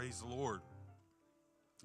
Praise the Lord.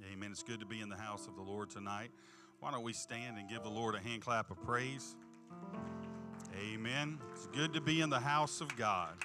Amen. It's good to be in the house of the Lord tonight. Why don't we stand and give the Lord a hand clap of praise? Amen. It's good to be in the house of God.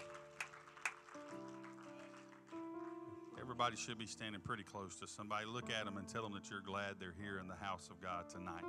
Everybody should be standing pretty close to somebody. Look at them and tell them that you're glad they're here in the house of God tonight.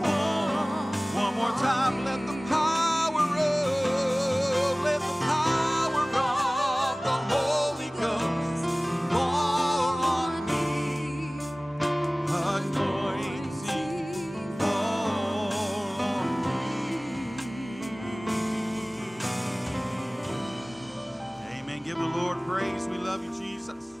Give the Lord praise. We love you, Jesus.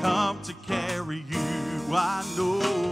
come to carry you. I know.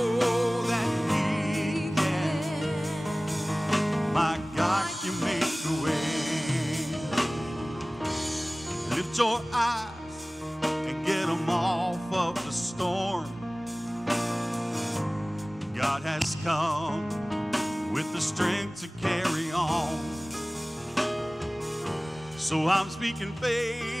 So I'm speaking faith.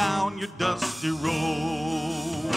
Down your dusty road.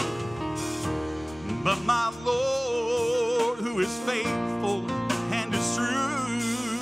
But my Lord, who is faithful and is true,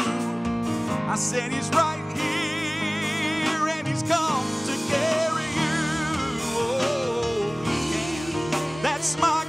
I said he's right here and he's come to carry you. Oh, can. That's my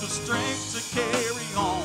the strength to carry on.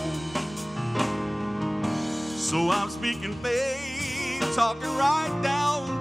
So I'm speaking faith, talking right down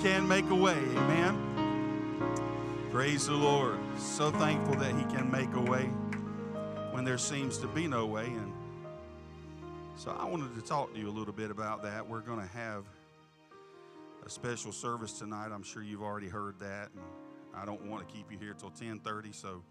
can make a way. Amen. Praise the Lord. So thankful that He can make a way when there seems to be no way. And so I wanted to talk to you a little bit about that. We're going to have a special service tonight. I'm sure you've already heard that. And I don't want to keep you here till 10:30, so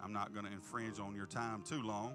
I'm not going to infringe on your time too long.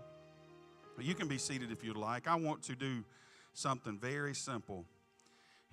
But you can be seated if you'd like. I want to do something very simple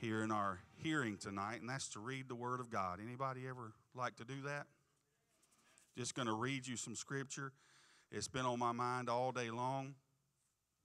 here in our hearing tonight, and that's to read the Word of God. Anybody ever like to do that? Just going to read you some scripture. It's been on my mind all day long,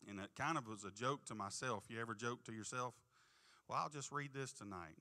and it kind of was a joke to myself. You ever joke to yourself? Well, I'll just read this tonight.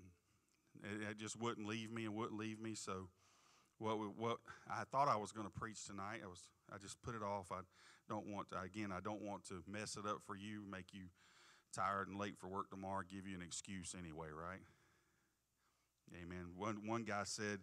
It, it just wouldn't leave me and wouldn't leave me. So, what what I thought I was going to preach tonight, I was I just put it off. I don't want to, again. I don't want to mess it up for you, make you tired and late for work tomorrow, give you an excuse anyway, right? Amen. One one guy said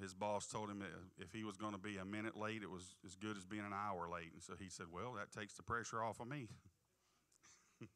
his boss told him if he was going to be a minute late, it was as good as being an hour late. And so he said, "Well, that takes the pressure off of me."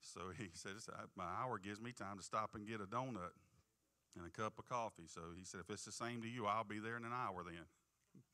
so he said, uh, "My hour gives me time to stop and get a donut and a cup of coffee." So he said, "If it's the same to you, I'll be there in an hour then."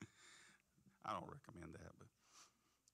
I don't recommend that, but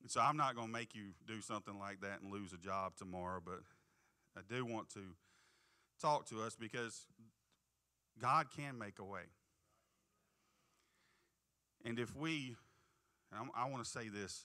so I'm not going to make you do something like that and lose a job tomorrow, but I do want to talk to us because God can make a way. And if we, and I want to say this,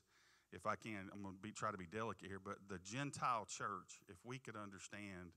if I can, I'm going to be, try to be delicate here, but the Gentile church, if we could understand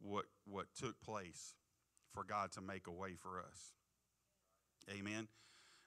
what, what took place for God to make a way for us. Amen.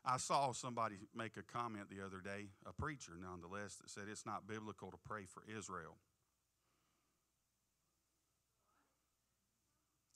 I saw somebody make a comment the other day, a preacher nonetheless, that said it's not biblical to pray for Israel.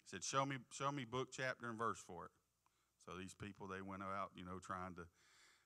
He said, "Show me, show me book, chapter, and verse for it." So these people they went out, you know, trying to.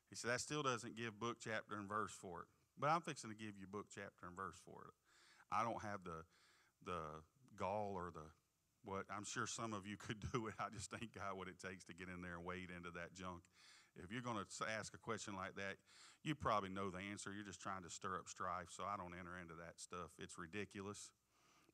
He said that still doesn't give book, chapter, and verse for it. But I'm fixing to give you book, chapter, and verse for it. I don't have the the gall or the what. I'm sure some of you could do it. I just ain't got what it takes to get in there and wade into that junk. If you're going to ask a question like that, you probably know the answer. You're just trying to stir up strife, so I don't enter into that stuff. It's ridiculous.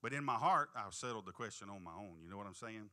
But in my heart, I've settled the question on my own. You know what I'm saying?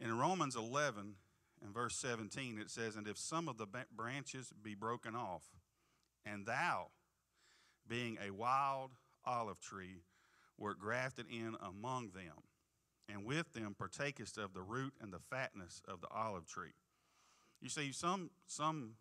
In Romans 11 and verse 17, it says, And if some of the branches be broken off, and thou, being a wild olive tree, wert grafted in among them, and with them partakest of the root and the fatness of the olive tree. You see, some some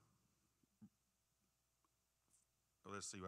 let's see,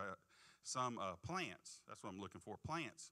some uh, plants. That's what I'm looking for. Plants,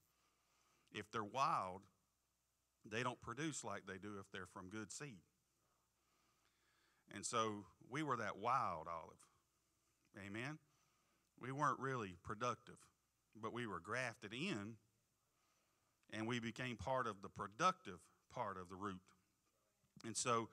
if they're wild, they don't produce like they do if they're from good seed. And so we were that wild olive. Amen. We weren't really productive, but we were grafted in and we became part of the productive part of the root. And so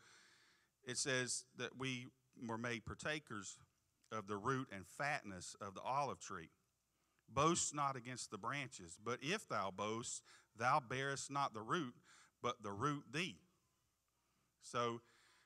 it says that we were made partakers of the root and fatness of the olive tree. Boast not against the branches, but if thou boast, thou bearest not the root, but the root thee. So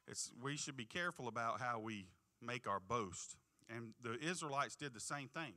it's, we should be careful about how we make our boast. And the Israelites did the same thing.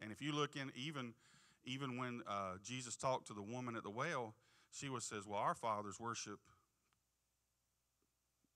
And if you look in, even, even when uh, Jesus talked to the woman at the well, she was says, Well, our fathers worship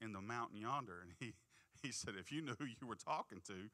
in the mountain yonder. And he, he said, If you knew who you were talking to,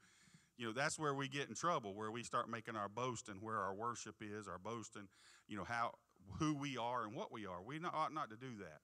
you know, that's where we get in trouble, where we start making our boast and where our worship is, our boast and, you know, how, who we are and what we are. We not, ought not to do that.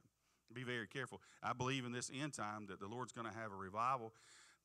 Be very careful. I believe in this end time that the Lord's going to have a revival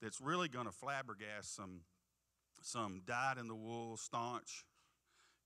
that's really going to flabbergast some, some dyed in the wool, staunch,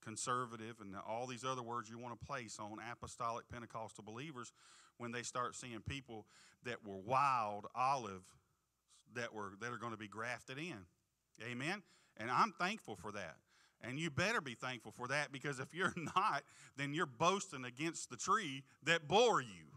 conservative, and all these other words you want to place on apostolic Pentecostal believers when they start seeing people that were wild olive that were that are going to be grafted in. Amen. And I'm thankful for that. And you better be thankful for that because if you're not, then you're boasting against the tree that bore you.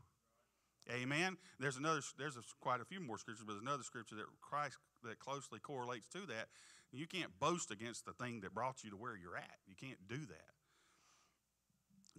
Amen. There's another. There's a, quite a few more scriptures, but there's another scripture that Christ that closely correlates to that. You can't boast against the thing that brought you to where you're at. You can't do that.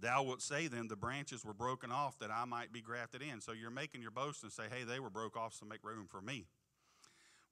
Thou wilt say then, the branches were broken off that I might be grafted in. So you're making your boast and say, hey, they were broke off, so make room for me.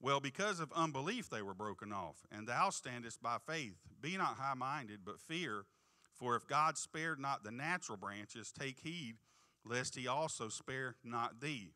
Well, because of unbelief they were broken off, and thou standest by faith. Be not high minded, but fear. For if God spared not the natural branches, take heed lest he also spare not thee.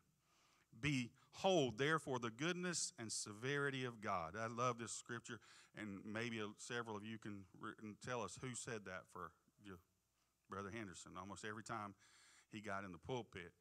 Behold, therefore, the goodness and severity of God. I love this scripture, and maybe several of you can tell us who said that for Brother Henderson. Almost every time he got in the pulpit,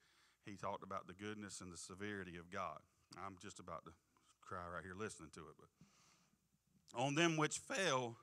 he talked about the goodness and the severity of God. I'm just about to cry right here listening to it. But on them which fell,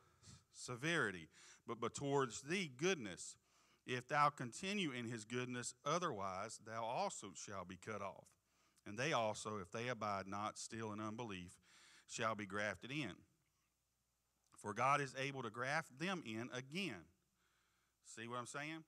severity, but, but towards thee, goodness. If thou continue in his goodness, otherwise thou also shall be cut off. And they also, if they abide not still in unbelief, shall be grafted in. For God is able to graft them in again. See what I'm saying?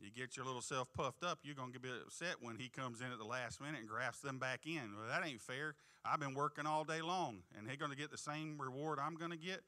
You get your little self puffed up, you're going to get a bit upset when he comes in at the last minute and grafts them back in. Well, that ain't fair. I've been working all day long, and they're going to get the same reward I'm going to get.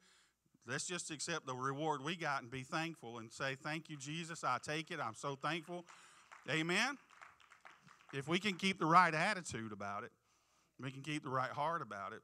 Let's just accept the reward we got and be thankful and say, Thank you, Jesus. I take it. I'm so thankful. Amen. If we can keep the right attitude about it, we can keep the right heart about it,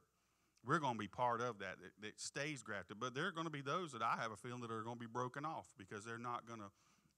we're going to be part of that. that, it stays grafted. But there are going to be those that I have a feeling that are going to be broken off because they're not going to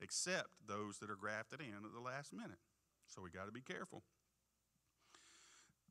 accept those that are grafted in at the last minute. So we got to be careful.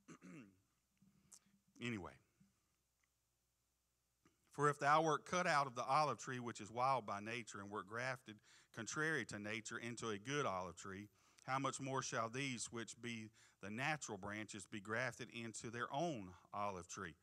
anyway. For if thou wert cut out of the olive tree which is wild by nature, and wert grafted contrary to nature into a good olive tree, how much more shall these which be the natural branches be grafted into their own olive tree?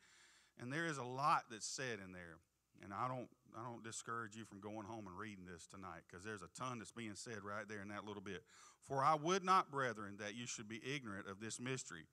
And there is a lot that's said in there. And I don't, I don't discourage you from going home and reading this tonight because there's a ton that's being said right there in that little bit. For I would not, brethren, that you should be ignorant of this mystery,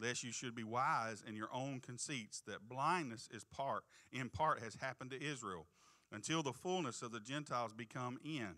lest you should be wise in your own conceits, that blindness is part, in part, has happened to Israel, until the fullness of the Gentiles become in.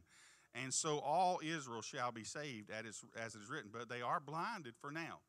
And so all Israel shall be saved, as it is written. But they are blinded for now,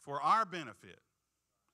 for our benefit.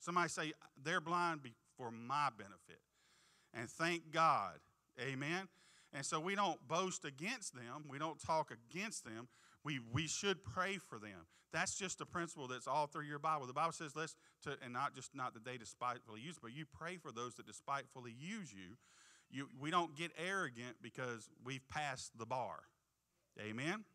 Somebody say, they're blind for my benefit. And thank God, amen. And so we don't boast against them. We don't talk against them. We, we should pray for them. That's just a principle that's all through your Bible. The Bible says let's to, and not just not that they despitefully use, but you pray for those that despitefully use you. You we don't get arrogant because we've passed the bar. Amen.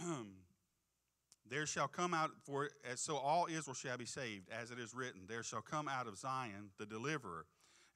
Um, there shall come out for as so all Israel shall be saved, as it is written, there shall come out of Zion the deliverer,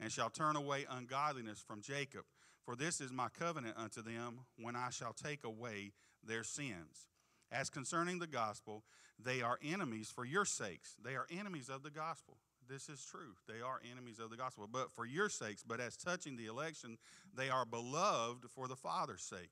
and shall turn away ungodliness from Jacob. For this is my covenant unto them when I shall take away their sins. As concerning the gospel, they are enemies for your sakes. They are enemies of the gospel. This is true. They are enemies of the gospel, but for your sakes. But as touching the election, they are beloved for the Father's sake.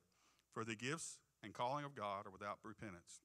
For the gifts and calling of God are without repentance.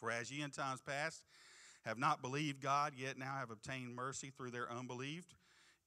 For as ye in times past have not believed God, yet now have obtained mercy through their unbelief,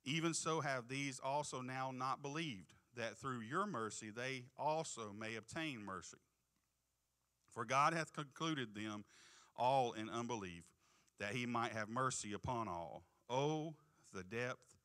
even so have these also now not believed, that through your mercy they also may obtain mercy. For God hath concluded them all in unbelief, that he might have mercy upon all. Oh, the depth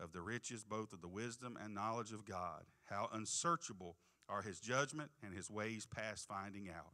of the riches both of the wisdom and knowledge of God, how unsearchable are his judgment and his ways past finding out.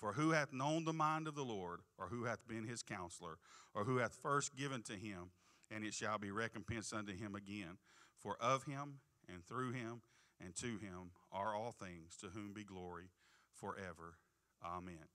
For who hath known the mind of the Lord, or who hath been his counselor, or who hath first given to him, and it shall be recompensed unto him again? For of him, and through him, and to him are all things, to whom be glory forever. Amen.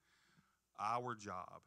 Our job,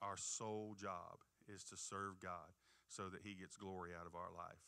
our sole job, is to serve God so that he gets glory out of our life.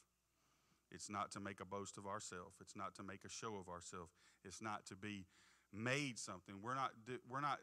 It's not to make a boast of ourselves. It's not to make a show of ourselves. It's not to be made something. We're not, we're not,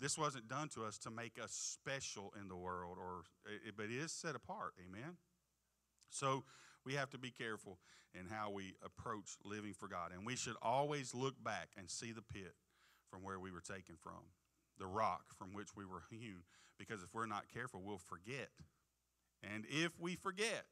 this wasn't done to us to make us special in the world, or, but it is set apart. Amen? So we have to be careful in how we approach living for God. And we should always look back and see the pit from where we were taken from, the rock from which we were hewn, because if we're not careful, we'll forget. And if we forget,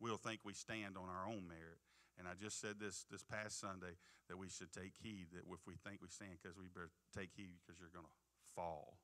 we'll think we stand on our own merit. And I just said this this past Sunday that we should take heed that if we think we stand, because we better take heed because you're going to fall.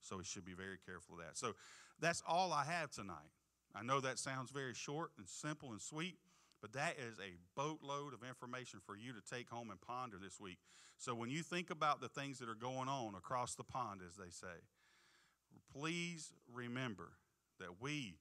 So we should be very careful of that. So that's all I have tonight. I know that sounds very short and simple and sweet, but that is a boatload of information for you to take home and ponder this week. So when you think about the things that are going on across the pond, as they say, please remember that we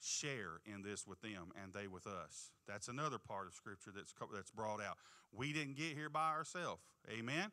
share in this with them and they with us. That's another part of Scripture that's, that's brought out. We didn't get here by ourselves. Amen?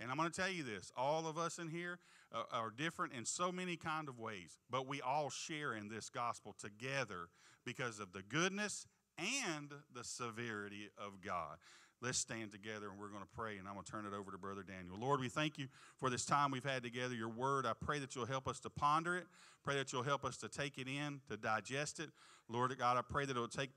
And I'm going to tell you this all of us in here uh, are different in so many kind of ways, but we all share in this gospel together because of the goodness and the severity of God. Let's stand together and we're going to pray, and I'm going to turn it over to Brother Daniel. Lord, we thank you for this time we've had together, your word. I pray that you'll help us to ponder it. Pray that you'll help us to take it in, to digest it. Lord God, I pray that it will take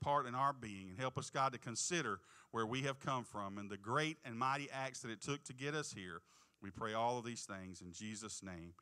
part in our being and help us, God, to consider where we have come from and the great and mighty acts that it took to get us here. We pray all of these things in Jesus' name.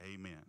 Amen.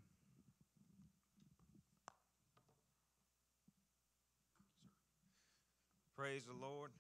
Praise the Lord.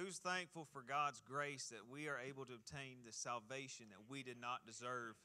Who's thankful for God's grace that we are able to obtain the salvation that we did not deserve?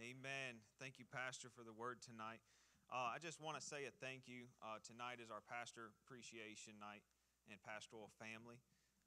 Amen. Thank you, Pastor, for the word tonight. Uh, I just want to say a thank you. Uh, tonight is our Pastor Appreciation Night and Pastoral Family.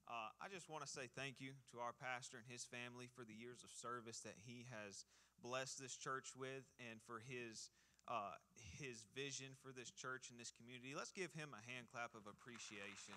Uh, I just want to say thank you to our pastor and his family for the years of service that he has blessed this church with and for his uh, his vision for this church and this community. Let's give him a hand clap of appreciation.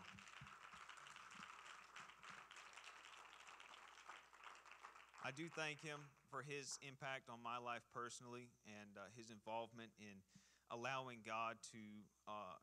I do thank him for his impact on my life personally and uh, his involvement in allowing God to uh,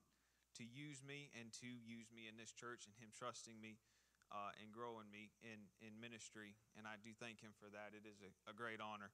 to use me and to use me in this church and him trusting me uh, and growing me in in ministry. And I do thank him for that. It is a, a great honor.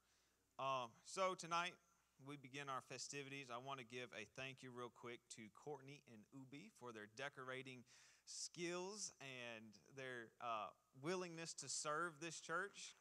Um, so tonight we begin our festivities. I want to give a thank you real quick to Courtney and Ubi for their decorating skills and their uh, willingness to serve this church.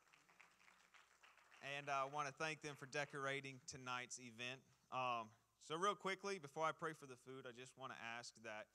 And I want to thank them for decorating tonight's event. Um, so, real quickly, before I pray for the food, I just want to ask that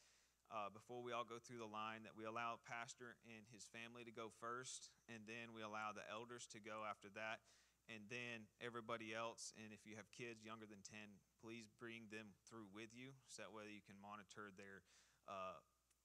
uh, before we all go through the line, that we allow Pastor and his family to go first, and then we allow the elders to go after that, and then everybody else. And if you have kids younger than 10, please bring them through with you so that way you can monitor their uh,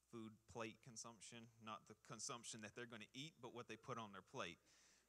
food plate consumption, not the consumption that they're going to eat, but what they put on their plate.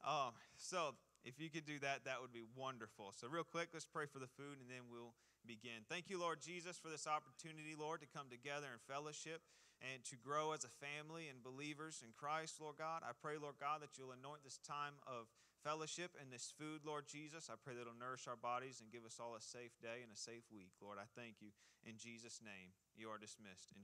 Um, so if you could do that, that would be wonderful. So, real quick, let's pray for the food and then we'll begin. Thank you, Lord Jesus, for this opportunity, Lord, to come together in fellowship and to grow as a family and believers in Christ, Lord God. I pray, Lord God, that you'll anoint this time of fellowship and this food, Lord Jesus. I pray that it'll nourish our bodies and give us all a safe day and a safe week. Lord, I thank you. In Jesus' name, you are dismissed. In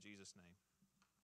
Jesus' name.